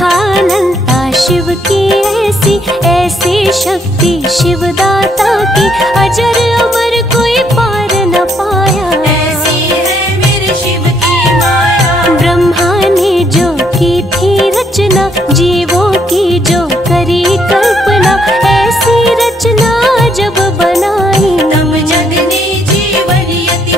कथानंता शिव की ऐसी ऐसी शक्ति शिवदाता की। अजर अमर कोई पार न पाया। ऐसी है मेरे शिव की माया। ब्रह्मा ने जो की थी रचना जीवों की जो करी कल्पना ऐसी रचना जब बनाई। तब जग ने जीवन यति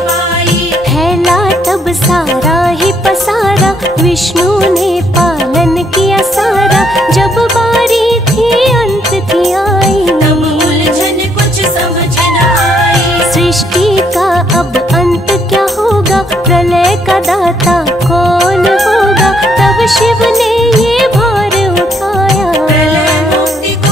पाई फैला तब सारा ही पसारा विष्णु ने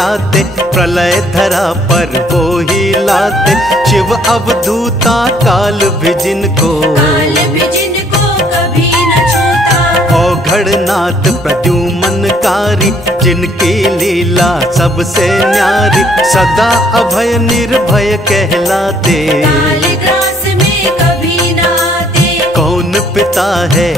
कहलाते प्रलय धरा पर वो ही लाते। शिव अवधूता काल भी जिनको। काल भी जिनको कभी न छूता। औघड़नाथ प्रद्युमनकारी जिनकी लीला सबसे न्यारी। सदा अभय निर्भय कहलाते। काल ग्रास में कभी न आते। कौन पिता है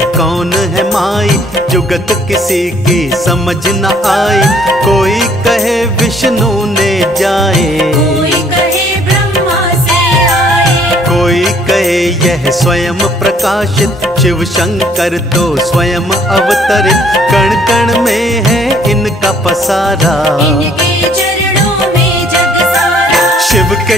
कौन है माई? जुगत किसी की समझ न आई। कोई कहे विष्णु ने जाए। कोई कहे ब्रह्मा से आए। कोई कहे यह स्वयं प्रकाशित शिव शंकर तो स्वयं अवतरित। कण कण में है इनका पसारा। इनके चरणों में जग सारा। शिव के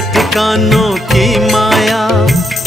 ठिकानों की माया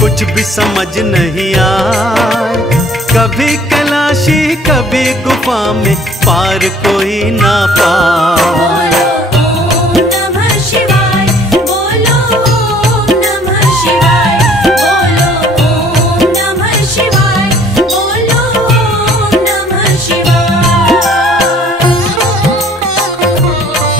कुछ भी समझ नहीं आए। कभी कलाशी कभी गुफा में पार कोई ना पाए।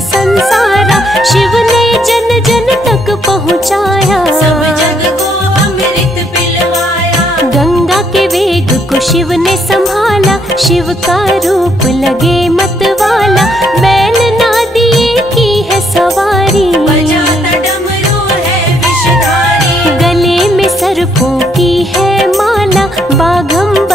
संसारा शिव ने जन जन तक पहुँचाया। सब जग को अमृत पिलवाया। गंगा के वेग को शिव ने संभाला शिव का रूप लगे।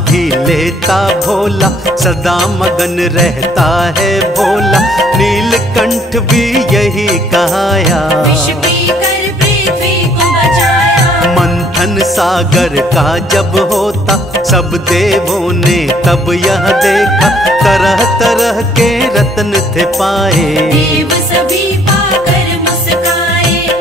समाधि लेता भोला सदा मगन रहता है भोला। नीलकंठ भी यही कहाया। विष पीकर पृथ्वी को बचाया। मंथन सागर का जब होता सब देवों ने तब यह देखा। तरह तरह के रत्न थे पाए। देव सभी पाकर मुस्काए।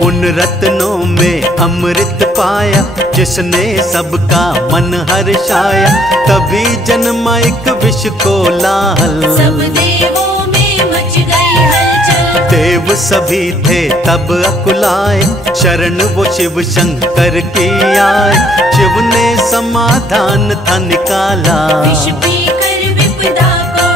उन रत्नों में अमृत पाया जिसने सबका मन हर्षाया तभी जन्मा एक विष को लाल सब देवों में मच गई हलचल। देव सभी थे तब अकुलाए शरण वो शिव शंकर की आए। शिव ने समाधान था निकाला। विष पीकर विपदा को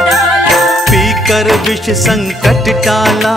डाला। पीकर विष संकट टाला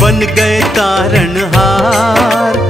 बन गए तारणहार नीलकंठ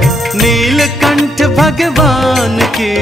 भगवान की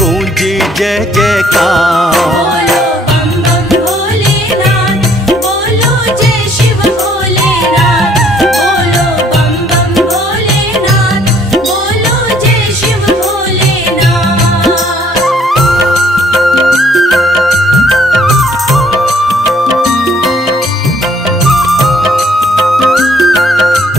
गूंजी जय जयकार।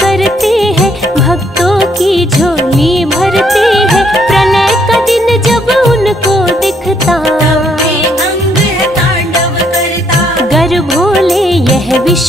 करते हैं, भक्तों की झोली भरते हैं। प्रलय का दिन जब उनको दिखता गर भोले यह विष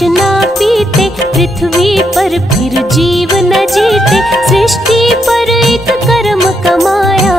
पीते, पृथ्वी पर फिर जीव न जीते। सृष्टि पर एक कर्म कमाया,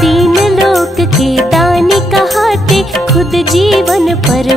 तीन लोक के दानी कहाते, खुद जीवन पर्वत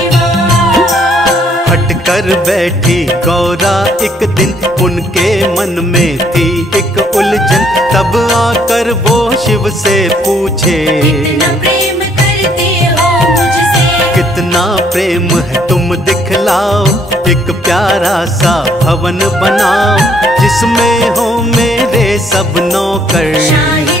बैठी गौरा एक दिन उनके मन में थी। एक उलझन तब आकर वो शिव से पूछे। कितना प्रेम करते हो मुझसे? कितना प्रेम है तुम दिखलाओ एक प्यारा सा भवन बनाओ जिसमें हो मेरे सब नौकर। शाही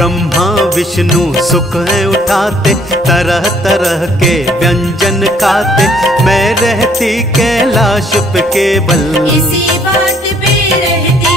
ब्रह्मा विष्णु सुख है उठाते तरह तरह के व्यंजन खाते। मैं रहती कैलाश पे केवल। इसी बात पे रहती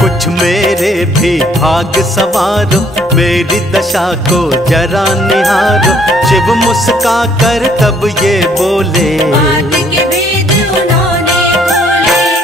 कुछ मेरे भी भाग सवारो मेरी दशा को जरा निहारो। शिव मुस्का कर तब ये बोले।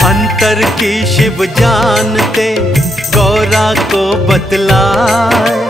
अंतर की शिव जानते को बतलाए।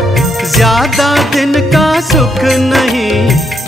ज़्यादा दिन का सुख नहीं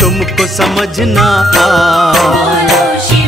तुमको समझना आ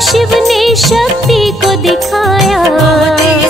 शिव ने शक्ति को दिखाया।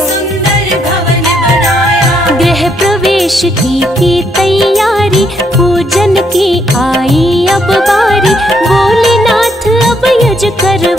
सुंदर भवन बनाया। गृह प्रवेश की की तैयारी पूजन की आई अब बारी। भोलेनाथ अब यज करवाओ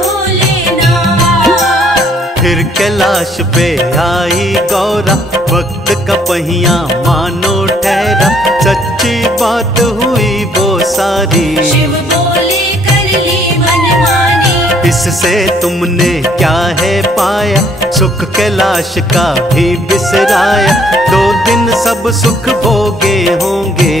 कैलाश पे आई गौरा वक्त का पहिया मानो ठहरा। सच्ची बात हुई वो सारी। शिव बोले कर ली मनमानी। इससे तुमने क्या है पाया? सुख कैलाश का भी बिसराया। दो दिन सब सुख भोगे होंगे।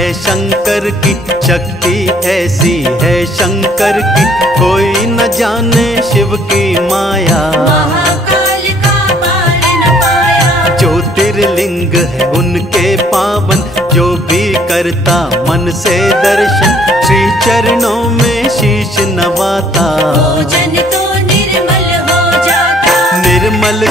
है शंकर की शक्ति ऐसी है शंकर की। कोई न जाने शिव की माया। महाकाल का पार न पाया। ज्योतिर्लिंग है उनके पावन। जो भी करता मन से दर्शन श्री चरणों में शीश नवाता। भोजन तो निर्मल हो जाता। निर्मल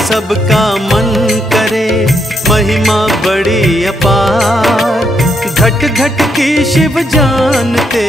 सबका मन करे महिमा बड़ी अपार। घट घट की शिव जानते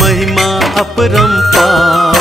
महिमा अपरंपार।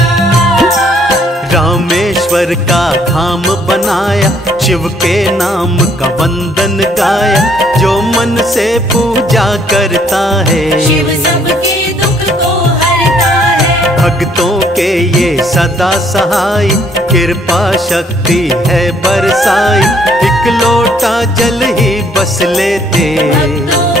रामेश्वर का धाम बनाया शिव के नाम का वंदन गाया जो मन से पूजा करता है। शिव सबके दुख को हरता है। भक्तों के ये सदा सहाय कृपा शक्ति है बरसाई एक लोटा जल ही बस लेते। भक्तों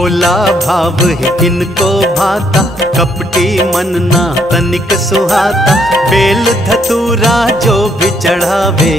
भोला भाव है इनको भाता कपटी मन ना तनिक सुहाता। बेल धतूरा जो भी चढ़ावे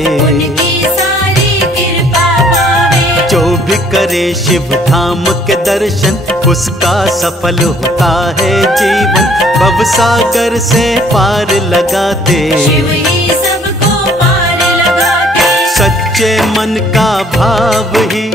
जो भी करे शिव धाम के दर्शन उसका सफल होता है जीवन। भव सागर से पार लगाते। शिव ही सबको पार लगाते। सच्चे मन का भाव ही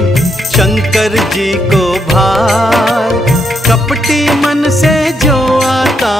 शंकर जी को भार। कपटी मन से जो आता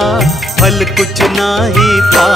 फल कुछ ना ही पा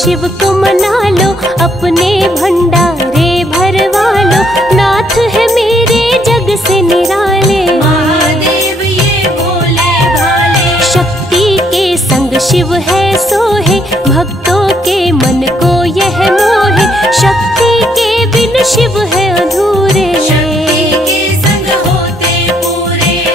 शिव को मना लो अपने भंडारे भरवा लो। नाथ है मेरे जग से निराले। महादेव ये भोले भाले। शक्ति के संग शिव है सोहे भक्तों के मन को यह मोहे। शक्ति के बिन शिव है अधूरे। शक्ति के संग होते पूरे।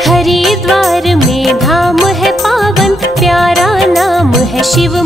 हरिद्वार में धाम है पावन प्यारा नाम है शिव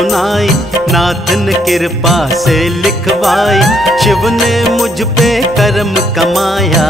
सुनाई नाथन कृपा से लिखवाई शिव ने मुझ पे कर्म कमाया।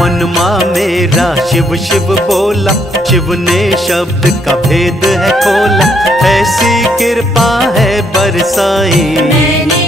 मनमा मेरा शिव शिव बोला शिव ने शब्द का भेद है खोला। ऐसी कृपा है बरसाई। मैंने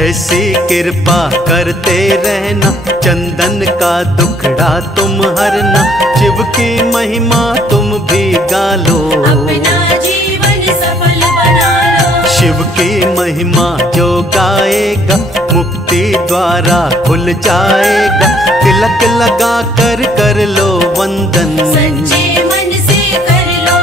ऐसी कृपा करते रहना। चंदन का दुखड़ा तुम हरना। शिव की महिमा तुम भी गालो। अपना जीवन सफल बना लो शिव की महिमा जो गाएगा मुक्ति द्वारा खुल जाएगा। तिलक लगा कर कर लो वंदन। सच्चे मन से कर लो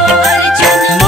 अर्चन।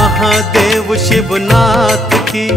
शिव शिवनाथ की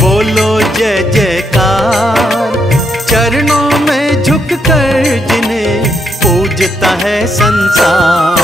बोलो जय जयकार। चरणों में झुक कर जिन्हें पूजता है संसार।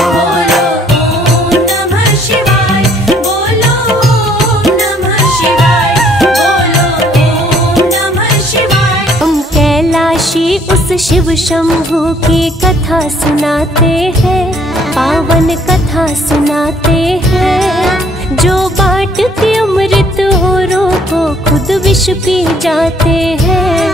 बोलो उस शिव शंभु की कथा सुनाते हैं पावन कथा सुनाते हैं। जो बांटते अमृत होरों को खुद विष पी जाते हैं,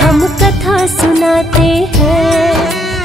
हम कथा सुनाते हैं।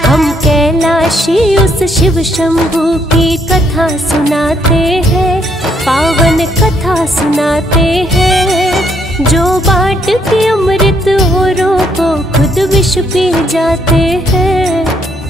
हम कैलाशी उस शिव शंभु की कथा सुनाते हैं, पावन कथा सुनाते हैं। जो बाट के अमृत होरों को खुद विष पी जाते हैं,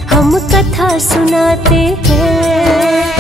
हम कथा सुनाते हैं।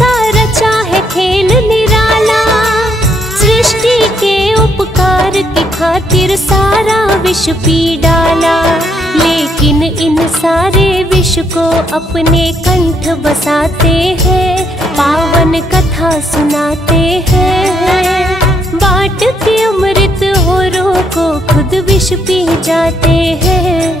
अपने कंठ बसाते हैं, पावन कथा सुनाते हैं। बाट के अमृत होरों को खुद विष पी जाते हैं,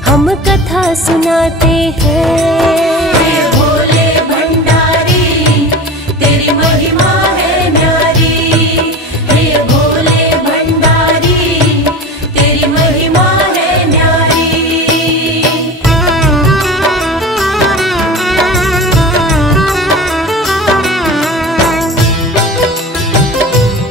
हम कथा सुनाते हैं।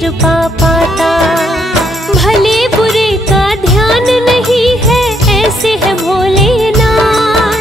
इनकी कृपा पाता। भले बुरे का ध्यान नहीं है, ऐसे है भोलेनाथ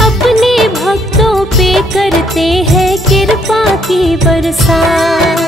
अपने भक्तों पे करते हैं कृपा की बरसात।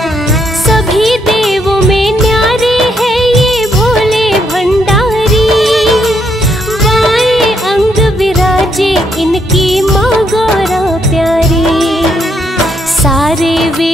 सभी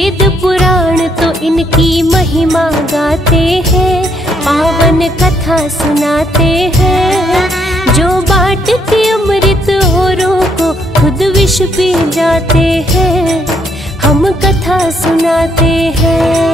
वेद पुराण तो इनकी महिमा गाते हैं, पावन कथा सुनाते हैं। जो बाट के अमृत औरों को खुद विष पी जाते हैं, हम कथा सुनाते हैं।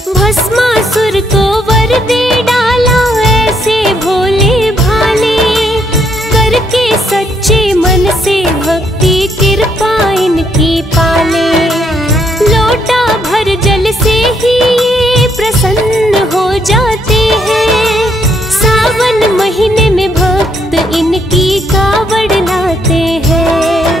इनकी कावड़ लाते हैं।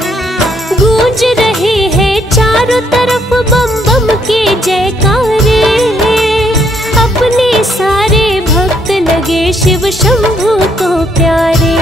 गूंज रहे हैं चारों तरफ़ बम बम के जयकारे अपने सारे भक्त लगे शिव शंभु को प्यारे।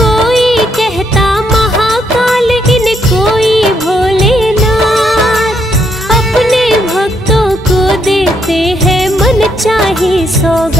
कोई कहता महाकाल इन कोई भोलेनाथ। अपने भक्तों को देते हैं मन चाहे सौगात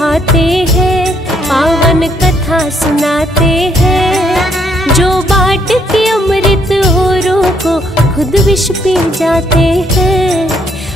भाते हैं, पावन कथा सुनाते हैं। जो बाट के अमृत औरों को खुद विष पी जाते हैं,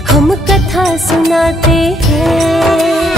हम कथा सुनाते हैं।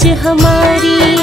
अर्ज़ हमारी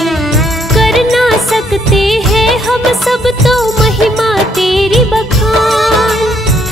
कर ना सकते हैं हम सब तो महिमा तेरी बखान।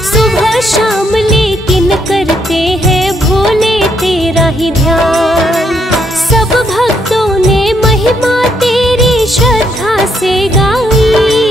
सुबह शाम लेकिन करते हैं भोले तेरा ही ध्यान। सब भक्तों ने महिमा तेरी श्रद्धा से गाई।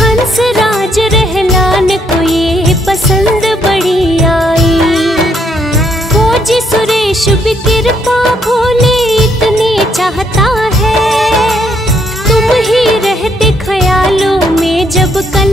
हंस राज रहलान को ये पसंद बड़ी आई। फौजी सुरेश भी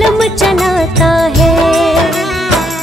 कलम चलाता है।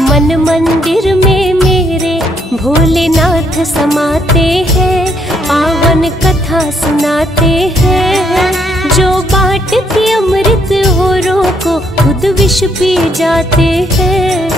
मन मंदिर में मेरे भोलेनाथ समाते हैं पावन कथा सुनाते हैं। जो बाट के अमृत होरों को खुद विष पी जाते हैं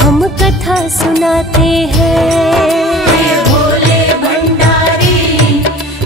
हम कथा सुनाते हैं। भोले भंडारी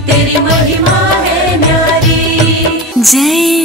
तेरी महिमा है न्यारी। जय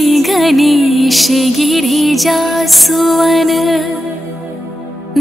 सुवन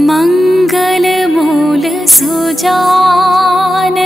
मंगल मूल सुजान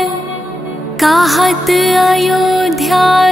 कहत अयोध्या